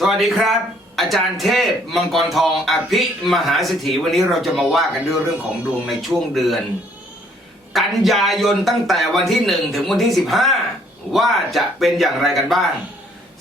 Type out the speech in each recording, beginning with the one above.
สวัสดีครับ อาจารย์เทพมังกรทองอภิมหาเศรษฐีวันนี้เราจะมาว่ากันด้วยเรื่องของดวงในช่วงเดือน กันยายนตั้งแต่วันที่ 1 ถึงวันที่ 15 ว่าจะเป็นอย่างไรกันบ้าง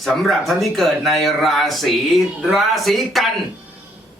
สำหรับท่านที่เกิดในราศีราศีกัน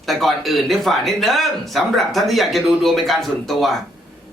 แต่ก่อนอื่นได้ฝากนิดนึงสำหรับท่านที่อยากจะดูดวงเป็นการส่วนตัว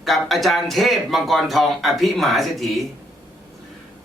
กับอาจารย์เทพมังกรทองอภิมหาเศรษฐี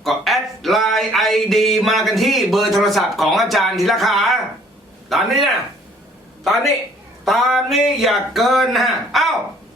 ก็แอดไลน์ไอดีมากันที่เบอร์โทรศัพท์ของอาจารย์ธีรขาตอนนี้นะตอนนี้ตอนนี้อยากเกินนะเอ้า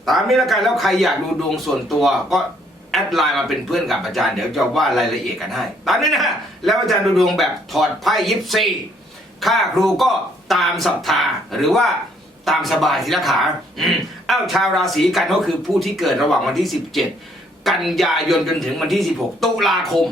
ตามนี้แล้วกันแล้วใครอยากดูดวงส่วนตัวก็แอดไลน์มาเป็นเพื่อนกับอาจารย์เดี๋ยวจะว่ารายละเอียดกันให้ตอนนี้นะแล้วอาจารย์ดูดวงแบบถอดไพ่ยิปซีค่าครูก็ตามศรัทธาหรือว่าตามสบายทีละขาเอ้าชาวราศีกันก็คือผู้ที่เกิดระหว่างวันที่ 17 กันยายนจนถึงวันที่ 16 ตุลาคม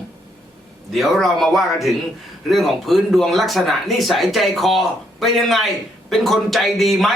เดี๋ยวเรามาว่ากันถึงเรื่องของพื้นดวงลักษณะนิสัยใจคอ เป็นยังไง เป็นคนใจดีไหม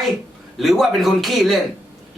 หรือว่าเป็นคนขี้เล่น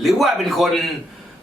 หรือว่าเป็นคน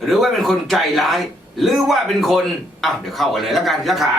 หรือว่าเป็นคนใจร้าย หรือว่าเป็นคนอ้าวเดี๋ยวเข้ากันเลยแล้วกันละขา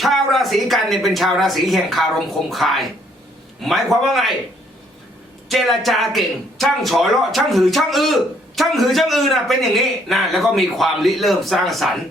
ชาวราศีกันเนี่ยเป็นชาวราศีแห่งคารมคมคาย หมายความว่าไง เจรจาเก่ง ช่างฉอเลาะช่างหือช่างอือ ช่างหือช่างอือนะเป็นอย่างนี้นะแล้วก็มีความริเริ่มสร้างสรรค์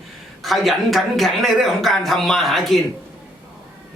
ขยันขันแข็งในเรื่องของการทำมาหากิน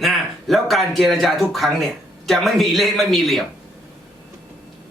นะแล้วการเจรจาทุกครั้งเนี่ยจะไม่มีเล่ไม่มีเหลี่ยม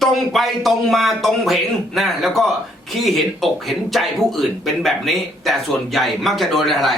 ตรงไปตรงมาตรงเพ่งนะแล้วก็ขี้เห็นอกเห็นใจผู้อื่นเป็นแบบนี้ แต่ส่วนใหญ่มักจะโดนอะไร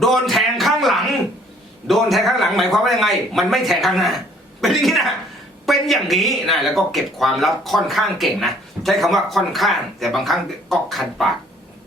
โดนแทงข้างหลัง โดนแทงข้างหลังหมายความว่ายังไง มันไม่แทงข้างหน้าเป็นอย่างนี้นะ เป็นอย่างนี้นะแล้วก็เก็บความลับค่อนข้างเก่งนะใช้คำว่าค่อนข้าง แต่บางครั้งก็คันปาก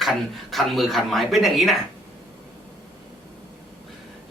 คันคันมือคันไม้เป็นอย่างนี้นะ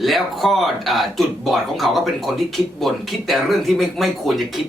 แล้วข้ออจุดบอดของเขาก็เป็นคนที่คิดบน คิดแต่เรื่องที่ไม่ไม่ควรจะคิด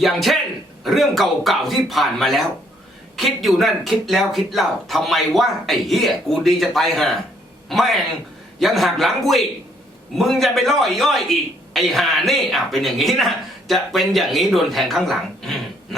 อย่างเช่น เรื่องเก่าๆที่ผ่านมาแล้ว คิดอยู่นั่นคิดแล้วคิดเล่าทำไมวะไอ้เฮียกูดีจะตายห่าแม่งยังหักหลังกูอีกมึงจะไปล่ออีอ้อยอีก ไอ้ห่านี่อะเป็นอย่างนี้นะ จะเป็นอย่างนี้โดนแทงข้างหลัง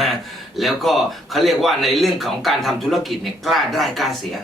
นะแล้วก็เขาเรียกว่าในเรื่องของการทำธุรกิจเนี่ยกล้าได้กล้าเสีย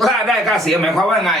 กล้าได้กล้าเสียหมายความว่าไง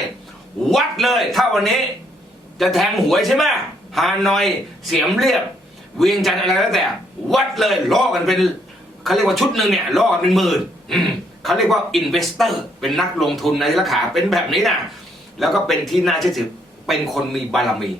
วัดเลย ถ้าวันนี้ จะแทงหวยใช่ไหมฮานอยเสียมเรียบ เวียงจันทร์อะไรแล้วแต่ วัดเลยล่อกันเป็นเขาเรียกว่าชุดหนึ่งเนี่ยล่อกันเป็นหมื่นเขาเรียกว่าอินเวสเตอร์ เป็นนักลงทุนในราคาเป็นแบบนี้นะแล้วก็เป็นที่น่าเชื่อถือเป็นคนมีบารมี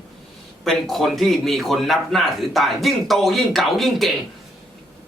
เป็นคนที่มีคนนับหน้าถือตายิ่งโตยิ่งเก่ายิ่งเก่ง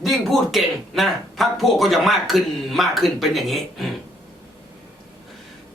ยิ่งพูดเก่งนะพักพวกก็จะมากขึ้นมากขึ้นเป็นอย่างนี้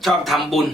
ชอบทำบุญ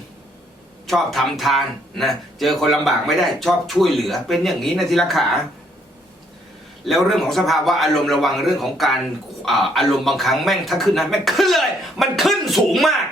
ชอบทำทานนะเจอคนลำบากไม่ได้ ชอบช่วยเหลือ เป็นอย่างนี้นะทีละขา แล้วเรื่องของสภาวะอารมณ์ระวังเรื่องของการอาอารมณ์บางครั้งแม่งถ้าขึ้นนะแม่งขึ้นเลย มันขึ้นสูงมาก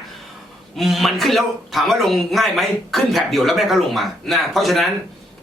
มันขึ้นแล้วถามว่าลงง่ายไหมขึ้นแผบเดียวแล้วแม่ก็ลงมานะเพราะฉะนั้น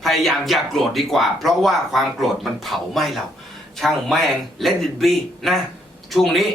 พยายามอย่ากโกรธดีกว่า เพราะว่าความโกรธมันเผาไหม้เรา ช่างแม่ง let it be นะ ช่วงนี้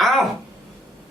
อ้าว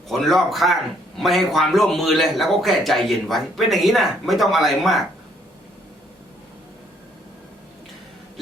คนรอบข้างไม่ให้ความร่วมมือเลย แล้วก็แค่ใจเย็นไว้ เป็นอย่างนี้นะไม่ต้องอะไรมาก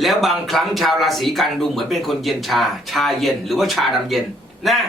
แล้วบางครั้งชาวราศีกันดูเหมือนเป็นคนเย็นชา ชาเย็นหรือว่าชาดำเย็นนะ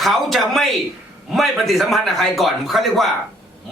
เขาจะไม่ไม่ปฏิสัมพันธ์กับใครก่อนเขาเรียกว่า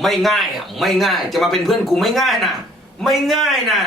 ไม่ง่ายอะไม่ง่าย จะมาเป็นเพื่อนกูไม่ง่ายนะ ไม่ง่ายนะ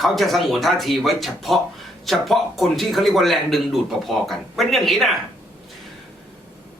เขาจะสงวนท่าทีไว้เฉพาะ เฉพาะคนที่เขาเรียกว่าแรงดึงดูดพอๆกัน เป็นอย่างนี้นะ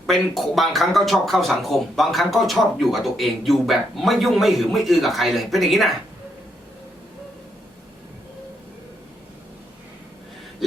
เป็นบางครั้งก็ชอบเข้าสังคม บางครั้งก็ชอบอยู่กับตัวเอง อยู่แบบไม่ยุ่งไม่หือไม่อือกับใครเลย เป็นอย่างนี้นะ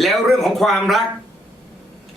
แล้วเรื่องของความรัก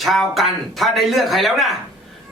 ชาวกันถ้าได้เลือกใครแล้วนะ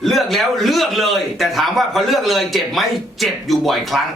เลือกแล้วเลือกเลย แต่ถามว่าพอเลือกเลย เจ็บไหมเจ็บอยู่บ่อยครั้ง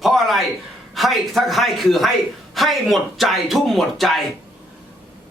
เพราะอะไร ให้ถ้าให้คือให้ให้หมดใจทุ่มหมดใจ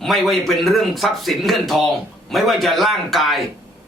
ไม่ว่าจะเป็นเรื่องทรัพย์สินเงินทอง ไม่ว่าจะร่างกาย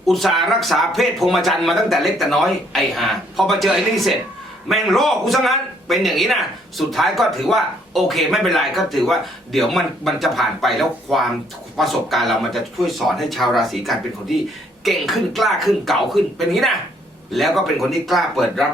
อุตสาห์รักษาเพศพรหมจรรย์มาตั้งแต่เล็กแต่น้อยไอ้ห่าพอมาเจอไอ้นี่เสร็จ แม่งโลกกูซะงั้นเป็นอย่างนี้นะสุดท้ายก็ถือว่าโอเคไม่เป็นไรก็ถือว่า เดี๋ยวมันมันจะผ่านไปแล้วความประสบการณ์เรามันจะช่วยสอนให้ชาวราศีกันเป็นคนที่เก่งขึ้นกล้าขึ้นเก่าขึ้นเป็นอย่างนี้นะแล้วก็เป็นคนที่กล้าเปิดรับ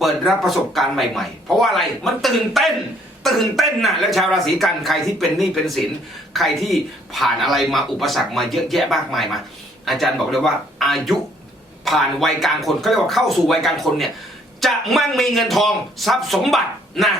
เปิดรับประสบการณ์ใหม่ๆ เพราะว่าอะไรมันตื่นเต้น ตื่นเต้นนะแล้วชาวราศีกันใครที่เป็นหนี้เป็นสินใครที่ผ่านอะไรมาอุปสรรคมาเยอะแยะมากมายมา อาจารย์บอกเลยว่าอายุผ่านวัยกลางคนเขาเรียกว่าเข้าสู่วัยกลางคนเนี่ยจะมั่งมีเงินทองทรัพย์สมบัตินะ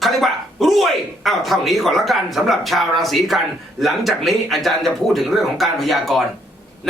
เขาเรียกว่ารวยอ้าวเท่านี้ก่อนละกันสำหรับชาวราศีกัน หลังจากนี้อาจารย์จะพูดถึงเรื่องของการพยากรณ์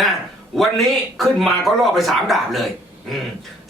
นะวันนี้ขึ้นมาก็ล่อไปสามดาบเลย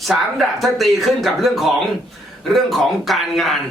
สามดาบถ้าตีขึ้นกับเรื่องของเรื่องของการงาน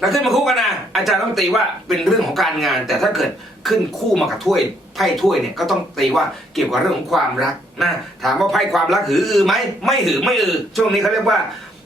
แล้วขึ้นมาคู่กันนะอาจารย์ต้องตีว่าเป็นเรื่องของการงาน แต่ถ้าเกิดขึ้นคู่มากับถ้วยไพ่ถ้วยเนี่ยก็ต้องตีว่าเกี่ยวกับเรื่องของความรักนะถามว่าไพ่ความรักหืออือไหมไม่หือไม่อือช่วงนี้เขาเรียกว่า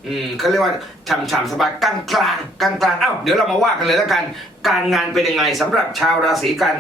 อืมเขาเรียกว่าฉ่ำฉ่ำสบายกลางกลางกลางกลางเอ้าเดี๋ยวเรามาว่ากันเลยแล้วกัน การงานเป็นยังไงสำหรับชาวราศีกัน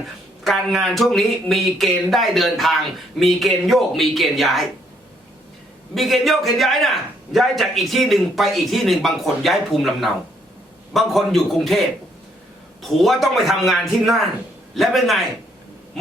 การงานช่วงนี้มีเกณฑ์ได้เดินทาง มีเกณฑ์โยกมีเกณฑ์ย้าย มีเกณฑ์โยกเกณฑ์ย้ายนะย้ายจากอีกที่หนึ่งไปอีกที่หนึ่งบางคนย้ายภูมิลำเนา บางคนอยู่กรุงเทพผัวต้องไปทำงานที่นั่น และเป็นไง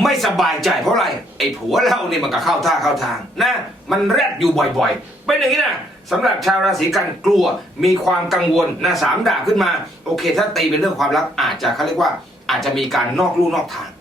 ไม่สบายใจเพราะอะไร ไอ้ผัวเราเนี่ยมันก็เข้าท่าเข้าทางนะมันแรดอยู่บ่อยๆ เป็นอย่างนี้นะสำหรับชาวราศีกันกลัวมีความกังวลนะสามดาบขึ้นมา โอเค ถ้าตีเป็นเรื่องความรักอาจจะเขาเรียกว่า อาจจะมีการนอกลู่นอกทาง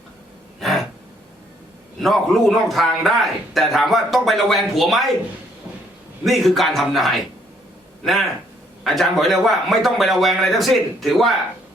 นะนอกลู่นอกทางได้ แต่ถามว่าต้องไประแวงผัวไหม นี่คือการทำนายนะอาจารย์บอกเลยว่าไม่ต้องไประแวงอะไรทั้งสิ้น ถือว่า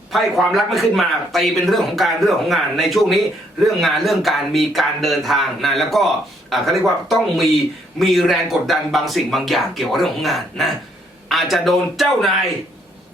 ไพ่ความรักไม่ขึ้นมาตีเป็นเรื่องของการเรื่องของงาน ในช่วงนี้เรื่องงานเรื่องการมีการเดินทางนะแล้วก็เขาเรียกว่าต้องมีมีแรงกดดันบางสิ่งบางอย่างเกี่ยวกับเรื่องของงานนะอาจจะโดนเจ้านาย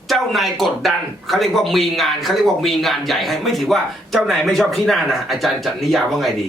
เจ้านายกดดันเขาเรียกว่ามีงานเขาเรียกว่ามีงานใหญ่ให้ไม่ถือว่าเจ้านายไม่ชอบขี้หน้านะอาจารย์จัดนิยามว่าไงดี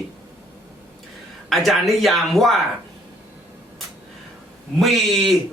อาจารย์นิยามว่า มี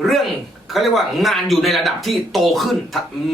เรื่องเขาเรียกว่างานอยู่ในระดับที่โตขึ้น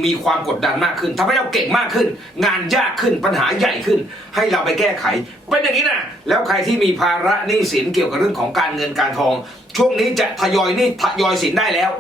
มีความกดดันมากขึ้นทำให้เราเก่งมากขึ้น งานยากขึ้นปัญหาใหญ่ขึ้น ให้เราไปแก้ไข เป็นอย่างนี้นะแล้วใครที่มีภาระหนี้สินเกี่ยวกับเรื่องของการเงินการทอง ช่วงนี้จะทยอยหนี่ทยอยสินได้แล้ว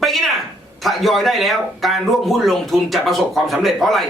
เป็นอย่างนี้นะทยอยได้แล้วการร่วมหุ้นลงทุนจะประสบความสำเร็จเพราะอะไร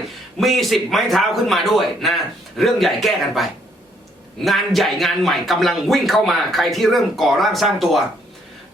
มีสิบไม้เท้าขึ้นมาด้วยนะเรื่องใหญ่แก้กันไป งานใหญ่งานใหม่กำลังวิ่งเข้ามา ใครที่เริ่มก่อร่างสร้างตัว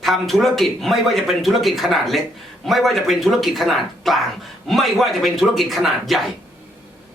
ทำธุรกิจไม่ว่าจะเป็นธุรกิจขนาดเล็ก ไม่ว่าจะเป็นธุรกิจขนาดกลาง ไม่ว่าจะเป็นธุรกิจขนาดใหญ่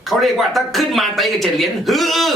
เขาเรียกว่าถ้าขึ้นมาตีกับเจ็ดเหรียญฮือ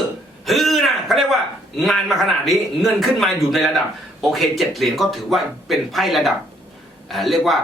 ฮือนะเขาเรียกว่างานมาขนาดนี้เงินขึ้นมาอยู่ในระดับ โอเคเจ็ดเหรียญก็ถือว่าเป็นไพ่ระดับเเรียกว่า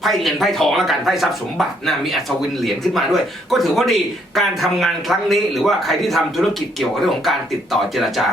ไพ่เงินไพ่ทองแล้วกันไพ่ทรัพย์สมบัตินะมีอัศวินเหรียญขึ้นมาด้วย ก็ถือว่าดีการทำงานครั้งนี้ หรือว่าใครที่ทำธุรกิจเกี่ยวกับเรื่องของการติดต่อเจรจา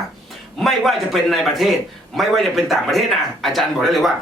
ไม่ว่าจะเป็นในประเทศ ไม่ว่าจะเป็นต่างประเทศนะอาจารย์บอกได้เลยว่า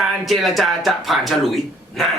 การเจรจาจะผ่านฉลุยนะ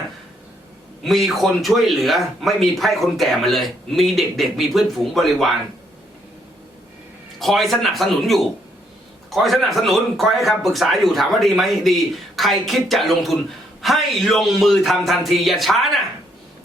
มีคนช่วยเหลือ ไม่มีไพ่คนแก่มาเลย มีเด็กๆ มีเพื่อนฝูงบริวาร คอยสนับสนุนอยู่ คอยสนับสนุน คอยให้คำปรึกษาอยู่ถามว่าดีไหมดี ใครคิดจะลงทุน ให้ลงมือทำทันที อย่าช้านะ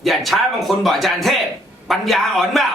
อย่าช้าบางคนบอกอาจารย์เทพ ปัญญาอ่อนเปล่า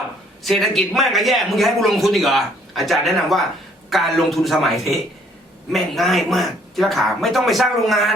เศรษฐกิจแม่งก็แย่มึงจะให้กูลงทุนอีกเหรออาจารย์แนะนำว่า การลงทุนสมัยนี้แม่งง่ายมากที่ราคาไม่ต้องไปสร้างโรงงาน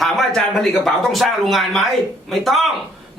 ถามว่าอาจารย์ผลิตกระเป๋าต้องสร้างโรงงานไหมไม่ต้อง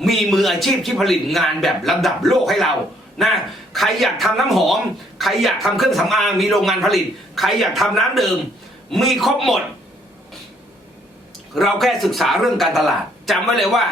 มีมืออาชีพที่ผลิตงานแบบระดับโลกให้เรานะใครอยากทำน้ำหอม ใครอยากทำเครื่องสำอางมีโรงงานผลิต ใครอยากทำน้ำดื่มมีครบหมด เราแค่ศึกษาเรื่องการตลาดจำไว้เลยว่า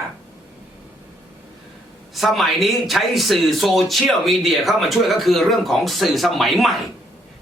สมัยนี้ใช้สื่อโซเชียลมีเดียเข้ามาช่วยก็คือเรื่องของสื่อสมัยใหม่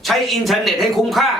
ใช้อินเทอร์เน็ตให้คุ้มค่า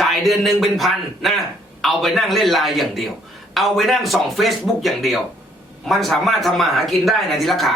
จ่ายเดือนหนึ่งเป็นพันนะเอาไปนั่งเล่นไลน์อย่างเดียว เอาไปนั่งส่อง Facebook อย่างเดียว มันสามารถทำมาหากินได้นะทีละขา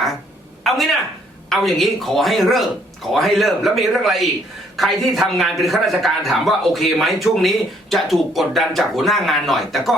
เอางี้นะเอาอย่างนี้ขอให้เริ่ม ขอให้เริ่มแล้วมีเรื่องอะไรอีก ใครที่ทำงานเป็นข้าราชการถามว่าโอเคไหมช่วงนี้จะถูกกดดันจากหัวหน้างานหน่อย แต่ก็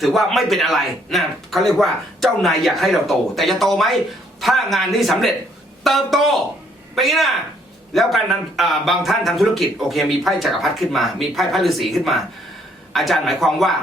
ถือว่าไม่เป็นอะไรนะเขาเรียกว่าเจ้านายอยากให้เราโต แต่จะโตไหมถ้างานนี้สำเร็จเติบโตไปงี้นะ แล้วการนั้นบางท่านทำธุรกิจโอเค มีไพ่จักรพรรดิขึ้นมา มีไพ่พระฤาษีขึ้นมา อาจารย์หมายความว่า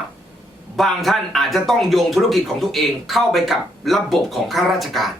บางท่านอาจจะต้องโยงธุรกิจของตัวเองเข้าไปกับระบบของข้าราชการ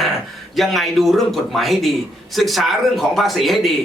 นะยังไงดูเรื่องกฎหมายให้ดี ศึกษาเรื่องของภาษีให้ดี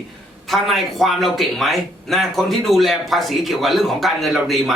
ทนายความเราเก่งไหมนะคนที่ดูแลภาษีเกี่ยวกับเรื่องของการเงินเราดีไหม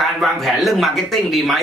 การวางแผนเรื่องมาร์เก็ตติ้งดีไหม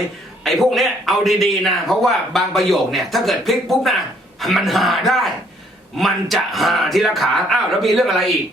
ไอ้พวกเนี้ยเอาดีๆนะ เพราะว่าบางประโยคเนี่ยถ้าเกิดพลิกปุ๊บนะมันหาได้ มันจะหาทีละขาอ้าวแล้วมีเรื่องอะไรอีก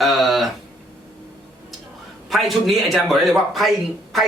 เอ่อไพ่ชุดนี้อาจารย์บอกได้เลยว่าไพ่ไพ่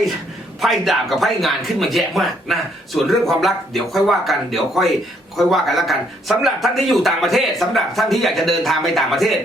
ไพ่ดาบกับไพ่งานขึ้นมาแยะมากนะส่วนเรื่องความรักเดี๋ยวค่อยว่ากันเดี๋ยวค่อย ค่อยว่ากันละกันสำหรับท่านที่อยู่ต่างประเทศสำหรับท่านที่อยากจะเดินทางไปต่างประเทศ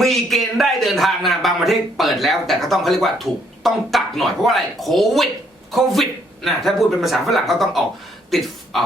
มีเกณฑ์ได้เดินทางนะบางประเทศเปิดแล้ว แต่ก็ต้องเขาเรียกว่าถูกต้องกักหน่อยเพราะว่าอะไรโควิดโควิดนะถ้าพูดเป็นภาษาฝรั่งก็ต้องออกติด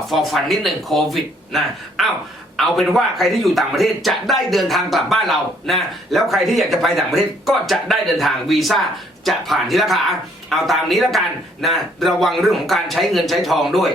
ฟอร์ฟันนิดหนึ่งโควิดนะอ้าว เอาเป็นว่าใครที่อยู่ต่างประเทศจะได้เดินทางกลับบ้านเรานะแล้วใครที่อยากจะไปต่างประเทศก็จะได้เดินทางวีซ่าจะผ่านที่ละขาเอาตามนี้ละกันนะระวังเรื่องของการใช้เงินใช้ทองด้วย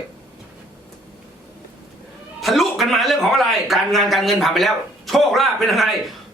ทะลุกันมาเรื่องของอะไร การงานการเงินผ่านไปแล้ว โชคลาภเป็นยังไง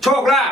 โชคลาภ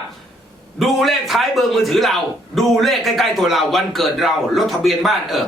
ดูเลขท้ายเบอร์มือถือเรา ดูเลขใกล้ๆตัวเรา วันเกิดเรารถทะเบียนบ้านเออ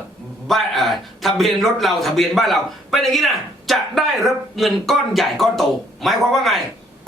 บ้านเออทะเบียนรถเราทะเบียนบ้านเราเป็นอย่างนี้นะ จะได้รับเงินก้อนใหญ่ก้อนโต หมายความว่าไง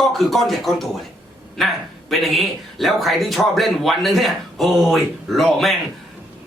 ก็คือก้อนใหญ่ก้อนโตเลยนะเป็นอย่างนี้แล้วใครที่ชอบเล่นวันหนึงเนี่ยโอ้ยรอแม่ง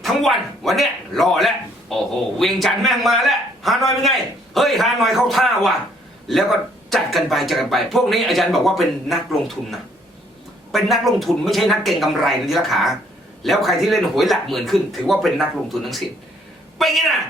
ทั้งวันวันเนี้ยรอแล้วโอ้โหเวียงจันทร์แม่งมาแล้วฮานอยเป็นไง เฮ้ยฮานอยเข้าท่าว่ะแล้วก็จัดกันไปจัดกันไป พวกนี้อาจารย์บอกว่าเป็นนักลงทุนนะเป็นนักลงทุนไม่ใช่นักเก็งกำไรนะที่ราคาแล้วใครที่เล่นหวยหลักหมื่นขึ้น ถือว่าเป็นนักลงทุนทั้งสิ้นเป็นไงนะ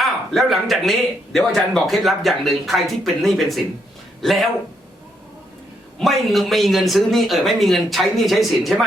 อ้าวแล้วหลังจากนี้เดี๋ยวอาจารย์บอกเคล็ดลับอย่างหนึ่งใครที่เป็นหนี้เป็นสิน แล้ว ไม่ไม่มีเงินซื้อหนี่เออไม่มีเงินใช้หนี่ใช้สินใช่ไหม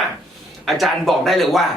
อาจารย์บอกได้เลยว่า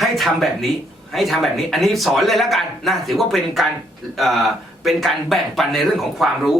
ให้ทำแบบนี้ ให้ทำแบบนี้ อันนี้สอนเลยแล้วกันนะถือว่าเป็นการเอ่อเป็นการแบ่งปันในเรื่องของความรู้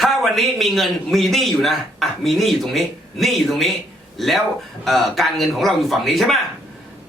ถ้าวันนี้มีเงินมีหนี้อยู่นะอะมีหนี้อยู่ตรงนี้หนี้อยู่ตรงนี้ แล้วการเงินของเราอยู่ฝั่งนี้ใช่ไหม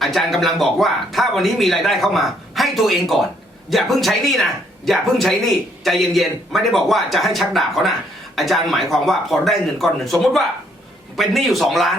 อาจารย์กำลังบอกว่า ถ้าวันนี้มีรายได้เข้ามา ให้ตัวเองก่อน อย่าเพิ่งใช้นี้นะอย่าเพิ่งใช้นี้ใจเย็นๆไม่ได้บอกว่าจะให้ชักดาบเขานะอาจารย์หมายความว่าพอได้เงินก้อนหนึ่งสมมติว่า เป็นหนี้อยู่สองล้าน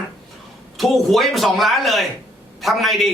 ถูกหวยมาสองล้านเลยทำไงดี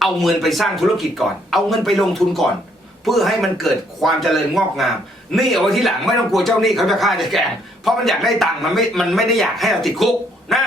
เอาเงินไปสร้างธุรกิจก่อน เอาเงินไปลงทุนก่อน เพื่อให้มันเกิดความเจริญงอกงามนี่เอาไว้ที่หลังไม่ต้องกลัวเจ้าหนี้เขาจะฆ่าจะแกล้งเพราะมันอยากได้ตังค์มันไม่มันไม่ได้อยากให้เราติดคุกนะ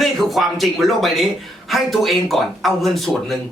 นี่คือความจริงบนโลกใบนี้ ให้ตัวเองก่อนเอาเงินส่วนหนึ่ง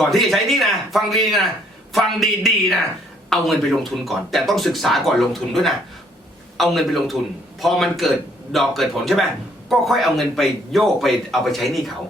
ก่อนที่จะใช้นี่นะ ฟังดีนะฟังดีๆนะเอาเงินไปลงทุนก่อน แต่ต้องศึกษาก่อนลงทุนด้วยนะเอาเงินไปลงทุน พอมันเกิดดอกเกิดผลใช่ไหมก็ค่อยเอาเงินไปโยกไปเอาไปใช้นี้เขา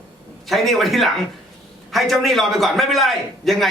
ใช้นี้ไวันที่หลัง ให้เจ้าหนี้รอไปก่อนไม่เป็นไรยังไง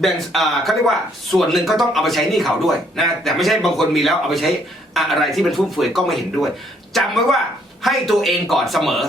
แบ่งเขาเรียกว่าส่วนหนึ่งก็ต้องเอาไปใช้นี้เขาด้วยนะแต่ไม่ใช่บางคนมีแล้วเอาไปใช้อะไรที่เป็นฟุ่มเฟือยก็ไม่เห็นด้วยจำไว้ว่าให้ตัวเองก่อนเสมอ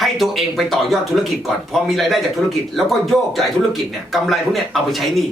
ให้ตัวเองไปต่อยอดธุรกิจก่อน พอมีรายได้จากธุรกิจ แล้วก็โยกจ่ายธุรกิจเนี่ยกำไรพวกเนี้ยเอาไปใช้หนี้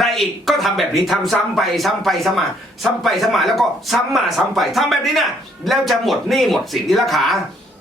ได้อีกก็ทำแบบนี้ทำซ้ำไปซ้ำไปซ้ำมาซ้ำไปซ้ำมาแล้วก็ซ้ำมาซ้ำไปทำแบบนี้นะแล้วจะหมดหนี้หมดสินที่ราคา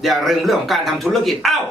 อย่าลืมเรื่องของการทำธุรกิจอ้าว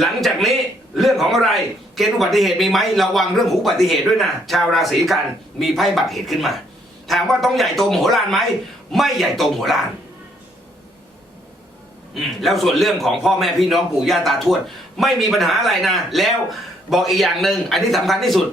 หลังจากนี้เรื่องของอะไรเกณฑ์อุบัติเหตุมีไหมระวังเรื่องของอุบัติเหตุด้วยนะชาวราศีกันมีไพ่บัตรเหตุขึ้นมา ถามว่าต้องใหญ่โตมโหฬารไหมไม่ใหญ่โตมโหฬาร แล้วส่วนเรื่องของพ่อแม่พี่น้องปู่ย่าตาทวดไม่มีปัญหาอะไรนะ แล้วบอกอีกอย่างหนึ่งอันที่สำคัญที่สุด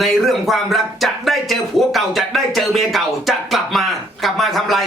ในเรื่องความรักจะได้เจอผัวเก่าจะได้เจอเมียเก่าจะกลับมากลับมาทำไร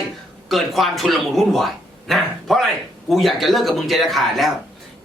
เกิดความชุลมุนวุ่นวายนะเพราะอะไรกูอยากจะเลิกกับมึงใจจะขาดแล้ว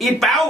อีแป๋ว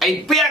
ไอ้เปียก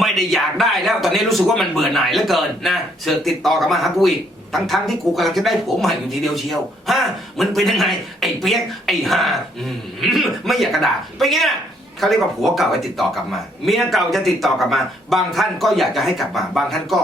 ไม่ได้อยากได้แล้วตอนนี้รู้สึกว่ามันเบื่อหน่ายเหลือเกินนะเสือกติดต่อกลับมาหากูอีก ทั้งทั้งที่กูกำลังจะได้ผัวใหม่อยู่ทีเดียวเชียวฮะมันเป็นยังไง ไอ้เปียก ไอ้ห่าอืมไม่อยากกระดาษเป็นไงนะเขาเรียกว่าผัวเก่าให้ติดต่อกลับมา เมียเก่าจะติดต่อกลับมา บางท่านก็อยากจะให้กลับมา บางท่านก็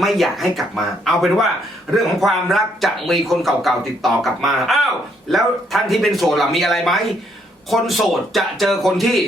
ไม่อยากให้กลับมา เอาเป็นว่าเรื่องของความรักจะมีคนเก่าๆติดต่อกลับมา อ้าว แล้วท่านที่เป็นโสดล่ะมีอะไรไหม คนโสดจะเจอคนที่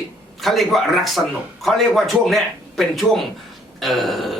เขาเรียกว่ารักสนุกเขาเรียกว่าช่วงเนี้ยเป็นช่วง เอ่อ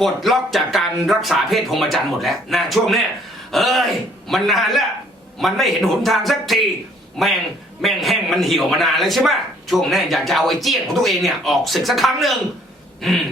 ปลดล็อกจากการรักษาเพศพรหมจรรย์หมดแล้วนะช่วงเนี้ยเอ้ย มันนานแล้วมันไม่เห็นหนทางสักทีแม่งแม่งแห้งมันเหี่ยวมานานแล้วใช่ไหมช่วงนี้อยากจะเอาไอ้เจี้ยงของตัวเองเนี่ยออกศึกสักครั้งหนึ่ง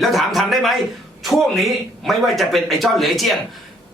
แล้วถามทันได้ไหมช่วงนี้ไม่ว่าจะเป็นไอ้จ้อนหรือไอ้เจี้ยง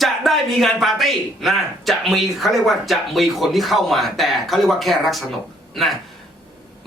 จะได้มีงานปาร์ตี้นะจะมีเขาเรียกว่าจะมีคนที่เข้ามา แต่เขาเรียกว่าแค่รักสนุกนะ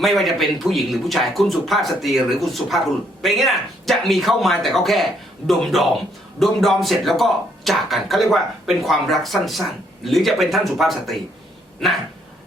ไม่ว่าจะเป็นผู้หญิงหรือผู้ชายคุณสุภาพสตรีหรือคุณสุภาพบุรุษเป็นอย่างนี้นะจะมีเข้ามาแต่ก็แค่ดมดอม ดมดอมเสร็จแล้วก็จากกันเขาเรียกว่าเป็นความรักสั้นๆ หรือจะเป็นท่านสุภาพสตรีนะ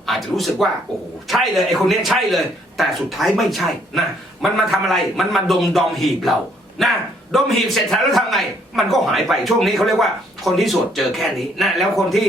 อาจจะรู้สึกว่าโอ้โหใช่เลยไอคนนี้ใช่เลย แต่สุดท้ายไม่ใช่นะมันมาทำอะไรมันมาดมดอมหีบเรานะดมหีบเสร็จแล้วทำไง มันก็หายไปช่วงนี้เขาเรียกว่าคนที่สดเจอแค่นี้นะแล้วคนที่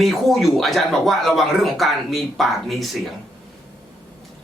มีคู่อยู่อาจารย์บอกว่าระวังเรื่องของการมีปากมีเสียง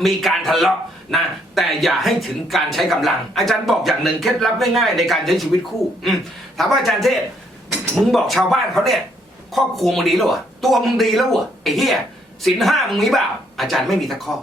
มีการทะเลาะนะแต่อย่าให้ถึงการใช้กำลัง อาจารย์บอกอย่างหนึ่งเคล็ดลับง่ายๆในการใช้ชีวิตคู่ถามว่าอาจารย์เทพมึงบอกชาวบ้านเขาเนี่ยครอบครัวมึงดีแล้วเหรอตัวมึงดีแล้วเหรอไอ้เหี้ยสินห้ามึงมีเปล่าอาจารย์ไม่มีทักข้อ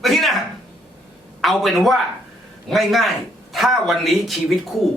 ไปที่นะเอาเป็นว่าง่ายๆ ถ้าวันนี้ชีวิตคู่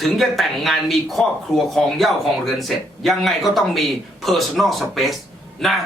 ถึงจะแต่งงานมีครอบครัวครองเย้าครองเรือนเสร็จ ยังไงก็ต้องมี personal space นะ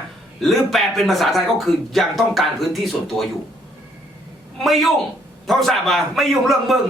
หรือแปลเป็นภาษาไทยก็คือยังต้องการพื้นที่ส่วนตัวอยู่ ไม่ยุ่งโทรศัพท์มาไม่ยุ่งเรื่องเบิ้ง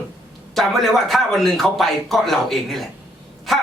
จำไว้เลยว่าถ้าวันหนึ่งเขาไปก็เราเองนี่แหละ ถ้า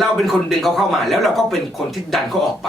เราเป็นคนดึงเขาเข้ามา แล้วเราก็เป็นคนที่ดันเขาออกไป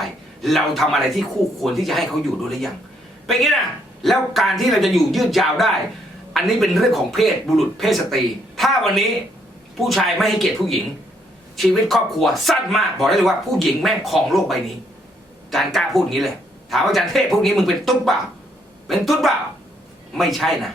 เราทำอะไรที่คู่ควรที่จะให้เขาอยู่ด้วยหรือยังเป็นงี้นะแล้วการที่เราจะอยู่ยืดยาวได้ อันนี้เป็นเรื่องของเพศบุรุษเพศสตรี ถ้าวันนี้ผู้ชายไม่ให้เกียรติผู้หญิง ชีวิตครอบครัวสั้นมากบอกได้เลยว่าผู้หญิงแม่งครองโลกใบนี้อาจารย์กล้าพูดอย่างนี้เลย ถามว่าอาจารย์เทพพวกนี้มึงเป็นตุ๊ดเปล่าเป็นตุ๊ดเปล่า ไม่ใช่นะ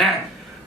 นะ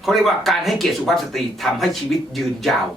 เขาเรียกว่าการให้เกียรติสุภาพสตรีทำให้ชีวิตยืนยาว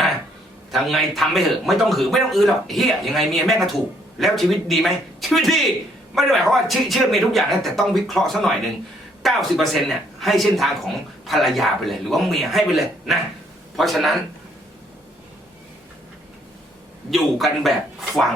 นะทำไงทำไปเถอะ ไม่ต้องหือไม่ต้องอือหรอกเฮียยังไงเมียแม่งก็ถูก แล้วชีวิตดีไหมชีวิตดีไม่ได้หมายความว่าเชื่อเชื่อเมียทุกอย่างนะแต่ต้องวิเคราะห์ซะหน่อยหนึ่ง90%เนี่ยให้เส้นทางของภรรยาไปเลย หรือว่าเมียให้ไปเลยนะ เพราะฉะนั้น อยู่กันแบบฟัง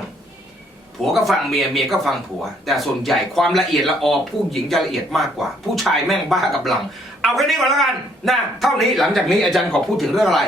ผัวก็ฟังเมียเมียก็ฟังผัว แต่ส่วนใหญ่ความละเอียดละออผู้หญิงจะละเอียดมากกว่า ผู้ชายแม่งบ้ากับหลัง เอาแค่นี้ก่อนแล้วกันนะเท่านี้หลังจากนี้อาจารย์ขอพูดถึงเรื่องอะไร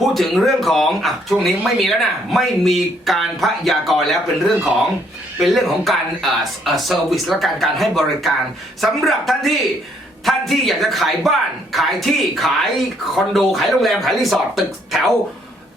พูดถึงเรื่องของอะช่วงนี้ไม่มีแล้วนะไม่มีการพยากรณ์แล้วเป็นเรื่องของเป็นเรื่องของการเอ่อเอ่อเซอร์วิสและการการให้บริการสำหรับท่านที่ท่านที่อยากจะขายบ้าน ขายที่ขายคอนโดขายโรงแรมขายรีสอร์ทตึกแถว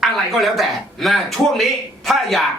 อะไรก็แล้วแต่นะช่วงนี้ถ้าอยาก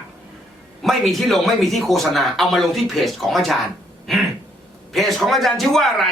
ไม่มีที่ลงไม่มีที่โฆษณา เอามาลงที่เพจของอาจารย์เพจของอาจารย์ชื่อว่าอะไร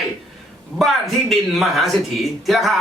บ้านที่ดินมหาเศรษฐีทีละขา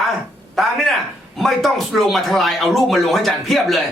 ตามนี้นะไม่ต้องลงมาทลน์เอารูปมาลงให้อาจารย์เพียบเลย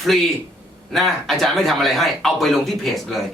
ฟรีนะอาจารย์ไม่ทำอะไรให้ เอาไปลงที่เพจเลย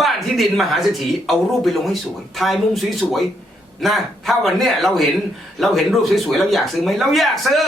บ้านที่ดินมหาเศรษฐีเอารูปไปลงให้สวยถ่ายมุมสวยๆนะถ้าวันเนี้ยเราเห็นเราเห็นรูปสวยๆเราอยากซื้อไหมเราอยากซื้อ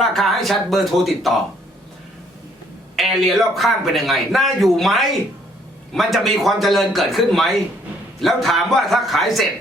ราคาให้ชัดเบอร์โทรติดต่อ แอเรียรอบข้างเป็นยังไง น่าอยู่ไหม มันจะมีความเจริญเกิดขึ้นไหม แล้วถามว่าถ้าขายเสร็จ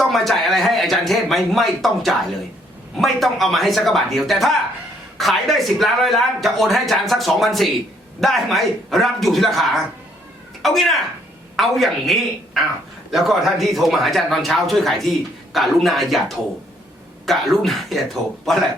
ต้องมาจ่ายอะไรให้อาจารย์เทพไหมไม่ต้องจ่ายเลย ไม่ต้องเอามาให้สักกระบาทเดียว แต่ถ้าขายได้สิบล้านร้อยล้าน จะโอนให้อาจารย์สักสองพันสี่ได้ไหม รับอยู่ที่ราคา เอางี้นะเอาอย่างนี้อ้าวแล้วก็ท่านที่โทรมาหาอาจารย์ตอนเช้าช่วยขายที่กรุณาอย่าโทรกรุณาอย่าโทรเพราะอะไร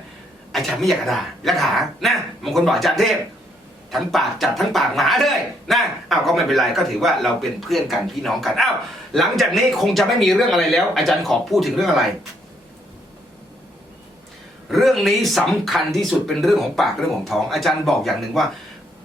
อาจารย์ไม่อยากกระดาราคานะบางคนบอกอาจารย์เทพ ทั้งปากจัดทั้งปากหมาเลยนะอ้าวก็ไม่เป็นไรก็ถือว่าเราเป็นเพื่อนกันพี่น้องกันอ้าวหลังจากนี้คงจะไม่มีเรื่องอะไรแล้ว อาจารย์ขอพูดถึงเรื่องอะไร เรื่องนี้สำคัญที่สุดเป็นเรื่องของปากเรื่องของท้อง อาจารย์บอกอย่างหนึ่งว่า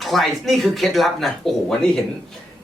ใครนี่คือเคล็ดลับนะโอ้โหวันนี้เห็น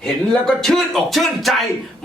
เห็นแล้วก็ชื่นอกชื่นใจ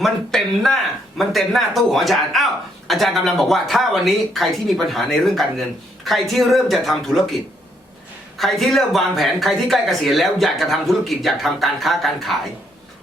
มันเต็มหน้า มันเต็มหน้าตู้ของอาจารย์อ้าวอาจารย์กำลังบอกว่า ถ้าวันนี้ใครที่มีปัญหาในเรื่องการเงิน ใครที่เริ่มจะทำธุรกิจ ใครที่เริ่มวางแผนใครที่ใกล้เกษียณแล้วอยากจะทำธุรกิจอยากทำการค้าการขาย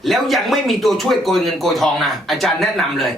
แล้วยังไม่มีตัวช่วยโกยเงินโกยทองนะอาจารย์แนะนำเลย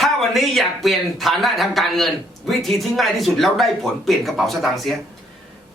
ถ้าวันนี้อยากเปลี่ยนฐานะทางการเงิน วิธีที่ง่ายที่สุดแล้วได้ผลเปลี่ยนกระเป๋าสตางค์เสีย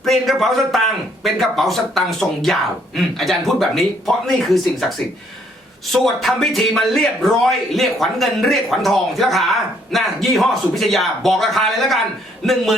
เปลี่ยนกระเป๋าสตางค์เป็นกระเป๋าสตางค์ทรงยาวอืมอาจารย์พูดแบบนี้ เพราะนี่คือสิ่งศักดิ์สิทธิ์สวดทำพิธีมันเรียบร้อย เรียกขวัญเงินเรียกขวัญทองที่ราคานะยี่ห้อสุพิชยาบอกราคาเลยแล้วกัน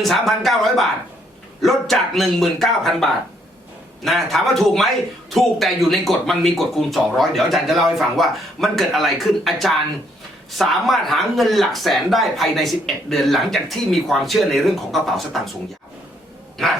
13,900 บาท ลดจาก 19,000 บาทนะถามว่าถูกไหมถูกแต่อยู่ในกฎมันมีกฎคูณ 200 เดี๋ยวอาจารย์จะเล่าให้ฟังว่ามันเกิดอะไรขึ้นอาจารย์สามารถหาเงินหลักแสนได้ภายใน 11 เดือนหลังจากที่มีความเชื่อในเรื่องของกระเป๋าสตางค์ทรงยาวนะ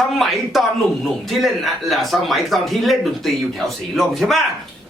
สมัยตอนหนุ่มๆที่เล่นอะล่ะสมัยตอนที่เล่นดนตรีอยู่แถวสีลมใช่ไหม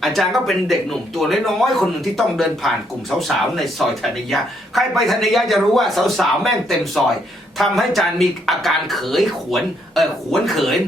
อาจารย์ก็เป็นเด็กหนุ่มตัวน้อยๆคนหนึ่งที่ต้องเดินผ่านกลุ่มสาวๆในซอยธนิยะใครไปธนิยะจะรู้ว่าสาวๆแม่งเต็มซอยทำให้อาจารย์มีอาการเขยขวนเออขวนเขิน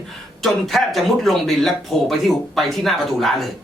จนแทบจะมุดลงดินและโผล่ไปที่ไปที่หน้าประตูร้านเลย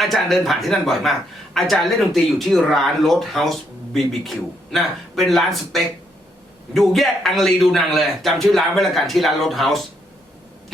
อาจารย์เดินผ่านที่นั่นบ่อยมาก อาจารย์เล่นดนตรีอยู่ที่ร้าน Road House BBQ นะเป็นร้านสเต็กอยู่แยกอังรีดูนังเลยจำชื่อร้านไว้ละกันที่ร้าน Road House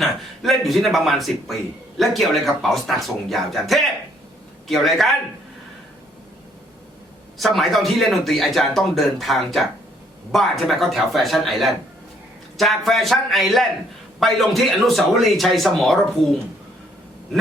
นะเล่นอยู่ที่นั่นประมาณ 10 ปี และเกี่ยวอะไรกับกระเป๋าสตางค์ทรงยาวอาจารย์เทพ เกี่ยวอะไรกัน สมัยตอนที่เล่นดนตรีอาจารย์ต้องเดินทางจากบ้านใช่ไหมก็แถวแฟชั่นไอแลนด์จากแฟชั่นไอแลนด์ไปลงที่อนุสาวรีย์ชัยสมรภูมิ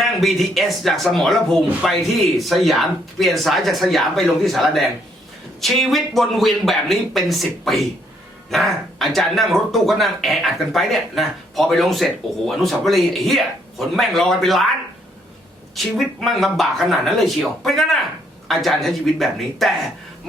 นั่ง BTS จากสมรภูมิไปที่สยามเปลี่ยนสายจากสยามไปลงที่สารแดง ชีวิตวนเวียนแบบนี้เป็น 10 ปีนะอาจารย์นั่งรถตู้ก็นั่งแออัดกันไปเนี่ยนะพอไปลงเสร็จโอ้โหอนุสาวรีย์เหี้ยคนแม่งรอกันเป็นล้าน ชีวิตมั่งลำบากขนาดนั้นเลยเชียวเป็นงั้นนะอาจารย์ใช้ชีวิตแบบนี้ แต่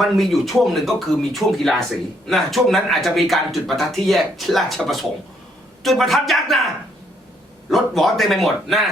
มันมีอยู่ช่วงหนึ่งก็คือมีช่วงกีฬาสีนะช่วงนั้นอาจจะมีการจุดประทัดที่แยกราชประสงค์ จุดประทัดยักษ์นะรถหวอเต็มไปหมดนะ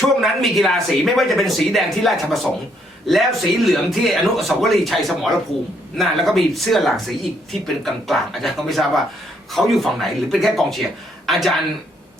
ช่วงนั้นมีกีฬาสีไม่ว่าจะเป็นสีแดงที่ราชประสงค์ แล้วสีเหลืองที่อนุสาวรีย์ชัยสมรภูมินะแล้วก็มีเสื้อหลากสีอีกที่เป็นกลางๆอาจารย์ก็ไม่ทราบว่าเขาอยู่ฝั่งไหนหรือเป็นแค่กองเชียร์อาจารย์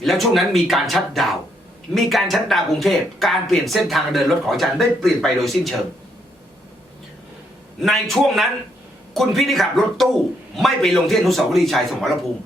แล้วช่วงนั้นมีการชัดดาว มีการชัดดาวกรุงเทพการเปลี่ยนเส้นทางเดินรถของอาจารย์ได้เปลี่ยนไปโดยสิ้นเชิง ในช่วงนั้น คุณพี่ที่ขับรถตู้ไม่ไปลงที่อนุสาวรีย์ชัยสมรภูมิ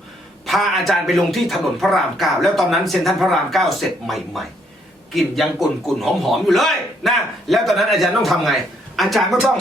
พาอาจารย์ไปลงที่ถนนพระรามเก้าแล้วตอนนั้นเซ็นทรัลพระรามเก้าเสร็จใหม่ๆกลิ่นยังกุ่นกุ่นหอมหอมๆอยู่เลยนะแล้วตอนนั้นอาจารย์ต้องทำไง อาจารย์ก็ต้อง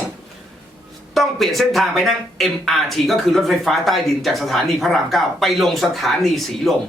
ต้องเปลี่ยนเส้นทางไปนั่ง MRT ก็คือรถไฟฟ้าใต้ดินจากสถานีพระรามเก้าไปลงสถานีสีลม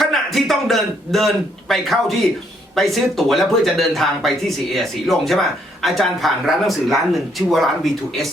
ขณะที่ต้องเดินเดินไปเข้าที่ไปซื้อตั๋วแล้วเพื่อจะเดินทางไปที่สีเอสีลมใช่ไหมอาจารย์ผ่านร้านหนังสือร้านหนึ่งชื่อว่าร้าน B2S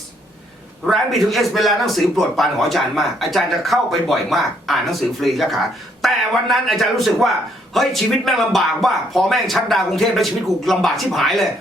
ร้าน B2S เป็นร้านหนังสือโปรดปรานของอาจารย์มาก อาจารย์จะเข้าไปบ่อยมาก อ่านหนังสือฟรีราคาแต่วันนั้นอาจารย์รู้สึกว่าเฮ้ยชีวิตแม่งลำบากว่าพอแม่งชัดดาวกรุงเทพแล้วชีวิตกูลำบากชิบหายเลย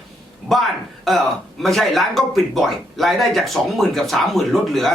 บ้านเออไม่ใช่ร้านก็ปิดบ่อย รายได้จาก 20,000 กับ 30,000 ลดเหลือ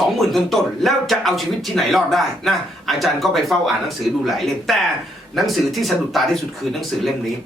20,000ต้นๆแล้วจะเอาชีวิตที่ไหนรอดได้นะอาจารย์ก็ไปเฝ้าอ่านหนังสือดูหลายเล่มแต่หนังสือที่สะดุดตาที่สุดคือหนังสือเล่มนี้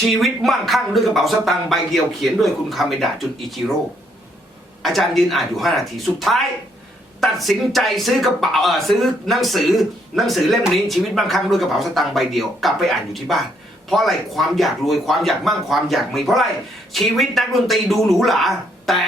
ชีวิตมั่งคั่งด้วยกระเป๋าสตางค์ใบเดียวเขียนด้วยคุณคาเมดะจุนอิจิโร่อาจารย์ยืนอ่านอยู่ 5 นาทีสุดท้าย ตัดสินใจซื้อกระเป๋าเออซื้อหนังสือหนังสือเล่มนี้ชีวิตบางครั้งด้วยกระเป๋าสตางค์ใบเดียวกลับไปอ่านอยู่ที่บ้าน เพราะอะไรความอยากรวยความอยากมั่งความอยากมีเพราะอะไรชีวิตนักดนตรีดูหรูหราแต่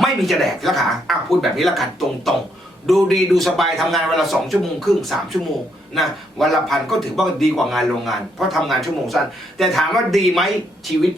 ไม่มีจะแดกละขาอะพูดแบบนี้ละกันตรงๆ ดูดีดูสบายทำงานวันละสองชั่วโมงครึ่งสามชั่วโมงนะวันละพันก็ถือว่าดีกว่างานโรงงาน เพราะทำงานชั่วโมงสั้น แต่ถามว่าดีไหมชีวิต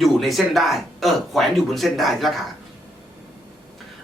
อยู่ในเส้นได้ เออ แขวนอยู่บนเส้นได้ละขา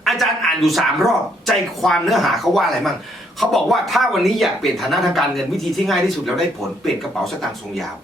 อาจารย์อ่านอยู่สามรอบ ใจความเนื้อหาเขาว่าอะไรมั่งเขาบอกว่าถ้าวันนี้อยากเปลี่ยนฐานะทางการเงินวิธีที่ง่ายที่สุดแล้วได้ผลเปลี่ยนกระเป๋าสตางค์ทรงยาว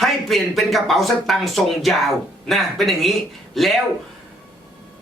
ให้เปลี่ยนเป็นกระเป๋าสตางค์ทรงยาวนะเป็นอย่างนี้แล้ว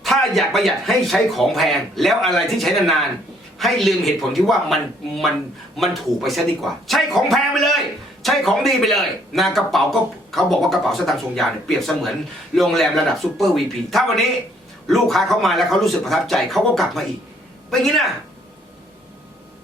ถ้าอยากประหยัดให้ใช้ของแพง แล้วอะไรที่ใช้นานๆให้ลืมเหตุผลที่ว่ามันมันมันถูกไปซะดีกว่า ใช้ของแพงไปเลย ใช้ของดีไปเลยนะกระเป๋าก็เขาบอกว่ากระเป๋าสตางค์ทรงยาวเนี่ยเปรียบเสมือนโรงแรมระดับซูเปอร์วีพีถ้าวันนี้ลูกค้าเข้ามาแล้วเขารู้สึกประทับใจเขาก็กลับมาอีกเป็นอย่างนี้นะ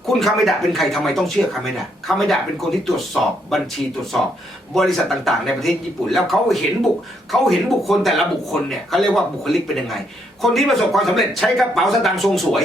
คุณคาเมดะเป็นใครทำไมต้องเชื่อคาเมดะคาเมดะเป็นคนที่ตรวจสอบบัญชีตรวจสอบ บริษัทต่างๆ ในประเทศญี่ปุ่น แล้วเขาเห็นบุคเขาเห็นบุคคลแต่ละบุคคลเนี่ยเขาเรียกว่าบุคลิกเป็นยังไง คนที่ประสบความสำเร็จใช้กระเป๋าสตางค์ทรงสวย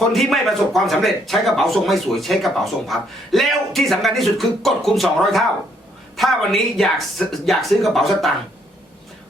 คนที่ไม่ประสบความสำเร็จ ใช้กระเป๋าทรงไม่สวย ใช้กระเป๋าทรงพับ แล้วที่สำคัญที่สุดคือกดคูณ200 เท่า ถ้าวันนี้อยากออยากซื้อกระเป๋าสตางค์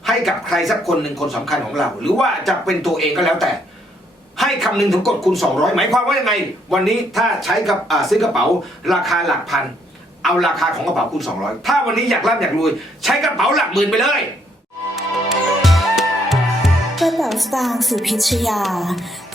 ให้กับใครสักคนหนึ่งคนสำคัญของเรา หรือว่าจะเป็นตัวเองก็แล้วแต่ ให้คำนึงถึงกฎคูณ 200 หมายความว่ายังไง วันนี้ถ้าใช้กับอ่าซื้อกระเป๋าราคาหลักพัน เอาราคาของกระเป๋าคูณ 200 ถ้าวันนี้อยากร่ำอยากรวย ใช้กระเป๋าหลักหมื่นไปเลยกระเป๋าสตางค์สุพิชยา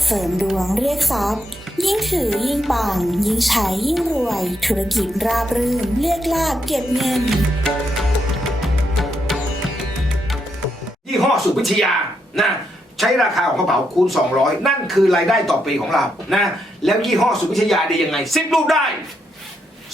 เสริมดวงเรียกทรัพย์ ยิ่งถือยิ่งปัง ยิ่งใช้ยิ่งรวย ธุรกิจราบรื่น เรียกลาบเก็บเงิน ยี่ห้อสุพิชยานะใช้ราคาของกระเป๋าคูณ 200 นั่นคือรายได้ต่อปีของเรานะแล้วยี่ห้อสุพิชยาดียังไงซิปรูดได้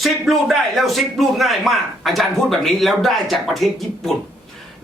ซิปรูดได้แล้วซิปรูดง่ายมาก อาจารย์พูดแบบนี้แล้วได้จากประเทศญี่ปุ่น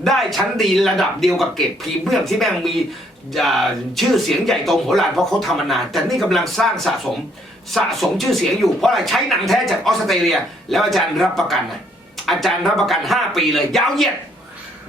ได้ชั้นดีระดับเดียวกับเกรดพรีเมียมที่แม่งมีชื่อเสียงใหญ่โตโหฬารเพราะเขาทำมานาน แต่นี่กำลังสร้างสะสมสะสมชื่อเสียงอยู่เพราะอะไรใช้หนังแท้จากออสเตรเลีย แล้วอาจารย์รับประกันนะอาจารย์รับประกัน 5 ปีเลย ยาวเยียด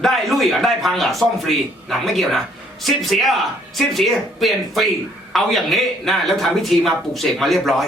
ได้ลุยอะได้พังอะซ่อมฟรีหนังไม่เกี่ยวนะ ซิปเสียเหรอะซิปเสียเปลี่ยนฟรีเอาอย่างนี้นะแล้วทำพิธีมาปลูกเสกมาเรียบร้อย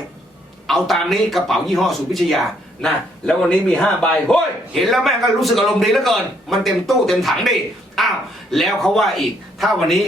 เอาตามนี้กระเป๋ายี่ห้อสุพิชยานะแล้ววันนี้มี5ใบเฮ้ยเห็นแล้วแม่งก็รู้สึกอารมณ์ดีเหลือเกิน มันเต็มตู้เต็มถังดิอ้าวแล้วเขาว่าอีก ถ้าวันนี้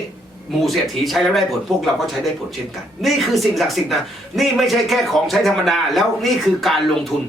หมูเศรษฐีใช้แล้วได้ผลพวกเราก็ใช้ได้ผลเช่นกัน นี่คือสิ่งศักดิ์สิทธิ์นะนี่ไม่ใช่แค่ของใช้ธรรมดาแล้วนี่คือการลงทุน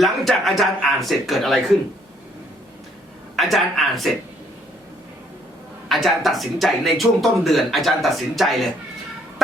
หลังจากอาจารย์อ่านเสร็จเกิดอะไรขึ้น อาจารย์อ่านเสร็จ อาจารย์ตัดสินใจในช่วงต้นเดือน อาจารย์ตัดสินใจเลย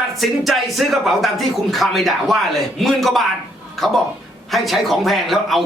ตัดสินใจซื้อกระเป๋าตามที่คุณคาเมดะว่าเลยหมื่นกว่าบาทเขาบอกให้ใช้ของแพงแล้วเอา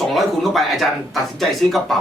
สองร้อยคูณเข้าไปอาจารย์ตัดสินใจซื้อกระเป๋า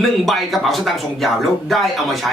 หนึ่งใบกระเป๋าสตางค์ทรงยาวแล้วได้เอามาใช้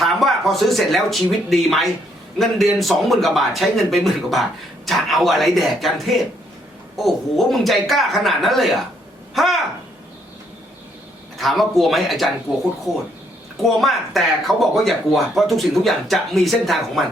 ถามว่าพอซื้อเสร็จแล้วชีวิตดีไหมเงินเดือนสองหมื่นกว่าบาท ใช้เงินไปหมื่นกว่าบาท จะเอาอะไรแดกกันเทพ โอ้โหมึงใจกล้าขนาดนั้นเลยอะฮะถามว่ากลัวไหมอาจารย์กลัวโคตร กลัวมากแต่เขาบอกว่าอย่ากลัว เพราะทุกสิ่งทุกอย่างจะมีเส้นทางของมัน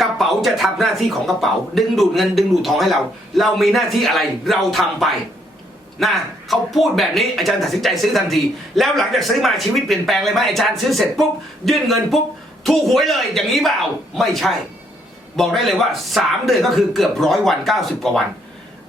กระเป๋าจะทำหน้าที่ของกระเป๋า ดึงดูดเงินดึงดูดทองให้เรา เรามีหน้าที่อะไรเราทำไปนะเขาพูดแบบนี้อาจารย์ตัดสินใจซื้อทันที แล้วหลังจากซื้อมาชีวิตเปลี่ยนแปลงเลยไหมอาจารย์ซื้อเสร็จปุ๊บยื่นเงินปุ๊บถูกหวยเลยอย่างนี้เปล่าไม่ใช่ บอกได้เลยว่า 3 เดือนก็คือเกือบร้อยวัน 90 กว่าวัน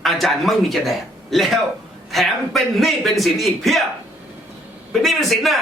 อาจารย์ไม่มีจะแดกแล้วแถมเป็นหนี้เป็นสินอีกเพียบ เป็นหนี้เป็นสินนะ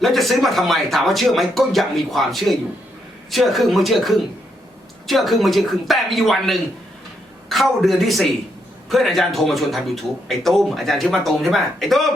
แล้วจะซื้อมาทำไมถามว่าเชื่อไหมก็ยังมีความเชื่ออยู่ เชื่อครึ่งไม่เชื่อครึ่ง เชื่อครึ่งไม่เชื่อครึ่ง แต่มีวันหนึ่งเข้าเดือนที่สี่เพื่อนอาจารย์โทรมาชวนทำ YouTube ไอ้ตุ้มอาจารย์ชื่อมาตุ้มใช่ไหมไอ้ตุ้ม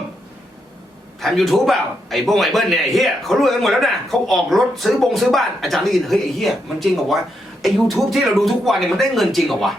ทำ YouTube เปล่าไอ้บงไอ้เบิ้ลเนี่ยไอ้เฮียเขารวยกันหมดแล้วนะเขาออกรถซื้อบงซื้อบ้านอาจารย์ได้ยินเฮ้ยไอ้เฮียมันจริงเหรอวะไอ้ยูทูบที่เราดูทุกวันเนี่ยมันได้เงินจริงเหรอวะ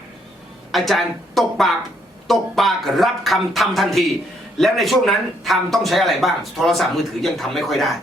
อาจารย์ตกปากตกปากรับคำทำทันที แล้วในช่วงนั้นทำต้องใช้อะไรบ้าง โทรศัพท์มือถือยังทำไม่ค่อยได้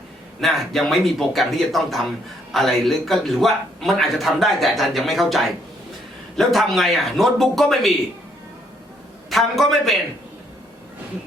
นะยังไม่มีโปรแกรมที่จะต้องทำอะไรหรือก็หรือว่ามันอาจจะทำได้แต่อาจารย์ยังไม่เข้าใจ แล้วทำไงอะโน้ตบุ๊กก็ไม่มีทำก็ไม่เป็น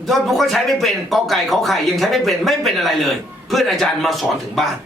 โน้ตบุ๊กก็ใช้ไม่เป็นกอไก่ขอไข่ยังใช้ไม่เป็นไม่เป็นอะไรเลย เพื่อนอาจารย์มาสอนถึงบ้าน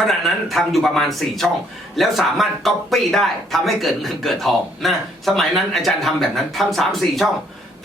ขณะนั้นทำอยู่ประมาณ 4 ช่อง แล้วสามารถก๊อปปี้ได้ทำให้เกิดเงินเกิดทองนะสมัยนั้นอาจารย์ทำแบบนั้นทำสามสี่ช่อง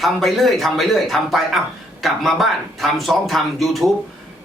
ทำไปเรื่อยทำไปเรื่อยทำไปอ้าวกลับมาบ้านทำซ้อมทำ YouTube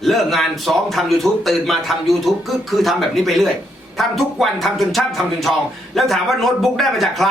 เลิกงานซ้อมทำ YouTube ตื่นมาทำ YouTube ก็คือทำแบบนี้ไปเรื่อยทำทุกวันทำจนช่ำทำจนชอง แล้วถามว่าโน้ตบุ๊กได้มาจากใคร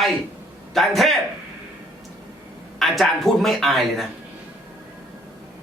อาจารย์เทพ อาจารย์พูดไม่อายเลยนะ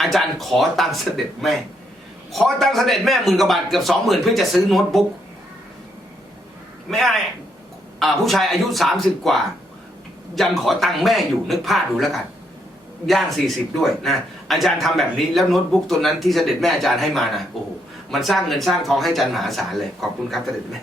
อาจารย์ขอตังค์เสด็จแม่ ขอตังค์เสด็จแม่หมื่นกว่าบาทเกือบสองหมื่นเพื่อจะซื้อโน้ตบุ๊กไม่อายอผู้ชายอายุสามสิบกว่า ยังขอตังค์แม่อยู่นึกภาพดูแล้วกัน ย่างสี่สิบด้วยนะอาจารย์ทำแบบนี้แล้วโน้ตบุ๊กตัวนั้นที่เสด็จแม่อาจารย์ให้มานะโอ้โหมันสร้างเงินสร้างทองให้อาจารย์มหาศาลเลยขอบคุณครับเสด็จแม่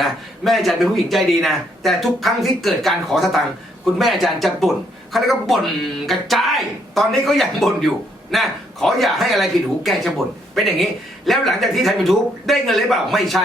นะแม่อาจารย์เป็นผู้หญิงใจดีนะ แต่ทุกครั้งที่เกิดการขอสตังค์คุณแม่อาจารย์จะบ่นเขาเรียกว่าบ่นกระจาย ตอนนี้ก็ยังบ่นอยู่นะขออย่าให้อะไรผิดหูแกจะบ่นเป็นอย่างนี้ แล้วหลังจากที่ทำยูทูบได้เงินเลยเปล่าไม่ใช่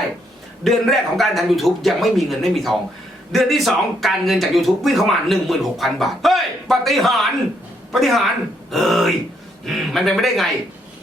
เดือนแรกของการทำ YouTube ยังไม่มีเงินไม่มีทอง เดือนที่ 2 การเงินจาก YouTube วิ่งเข้ามา 16,000 บาท เฮ้ยปฏิหาร ปฏิหารเฮ้ยมันเป็นไม่ได้ไง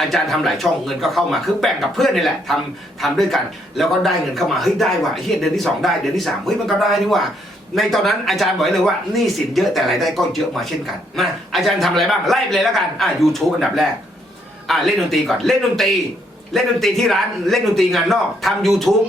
อาจารย์ทำหลายช่องเงินก็เข้ามาคือแบ่งกับเพื่อนนี่แหละทำทำด้วยกัน แล้วก็ได้เงินเข้ามาเฮ้ยได้ว่ะเฮ้ยเดือนที่ 2 ได้เดือนที่3เฮ้ยมันก็ได้นี่ว่ะในตอนนั้นอาจารย์บอกเลยว่านี่สินเยอะแต่รายได้ก็เยอะมาเช่นกันนะอาจารย์ทำอะไรบ้างไล่ไปเลยแล้วกันอะ YouTube อันดับแรกอะเล่นดนตรีก่อนเล่นดนตรี เล่นดนตรีที่ร้านเล่นดนตรีงานนอกทำ YouTube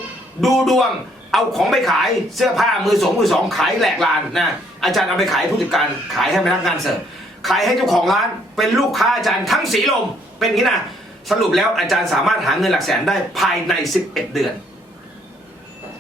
ดูดวงเอาของไปขายเสื้อผ้ามือสองมือสองขายแหลกลานนะอาจารย์เอาไปขายผู้จัดการขายให้พนักงานเสิร์ฟ ขายให้เจ้าของร้านเป็นลูกค้าอาจารย์ทั้งสีลม เป็นอย่างนี้นะสรุปแล้วอาจารย์สามารถหาเงินหลักแสนได้ภายใน 11 เดือน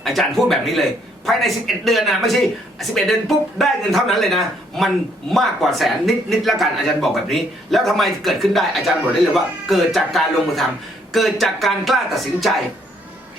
อาจารย์พูดแบบนี้เลย ภายใน 11 เดือนนะไม่ใช่ 11 เดือนปุ๊บได้เงินเท่านั้นเลยนะ มันมากกว่าแสนนิดนิดละกันอาจารย์บอกแบบนี้ แล้วทำไมเกิดขึ้นได้อาจารย์บอกได้เลยว่า เกิดจากการลงมือทำเกิดจากการกล้าตัดสินใจ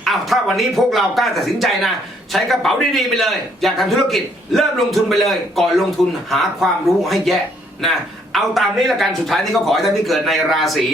อ้าวถ้าวันนี้พวกเรากล้าตัดสินใจนะ ใช้กระเป๋าดีๆไปเลย อยากทำธุรกิจ เริ่มลงทุนไปเลย ก่อนลงทุนหาความรู้ให้แยะ นะเอาตามนี้ละกันสุดท้ายนี้ก็ขอให้ท่านที่เกิดในราศี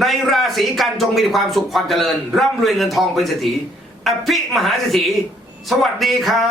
ในราศีกันจงมีความสุขความเจริญ ร่ำรวยเงินทองเป็นเศรษฐีอภิมหาเศรษฐีสวัสดีค่ะ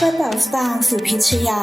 กระเป๋าสตางค์สุพิชยา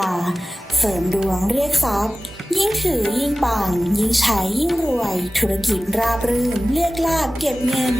เสริมดวงเรียกทรัพย์ ยิ่งถือยิ่งปัง ยิ่งใช้ยิ่งรวย ธุรกิจราบรื่น เรียกลาบเก็บเงิน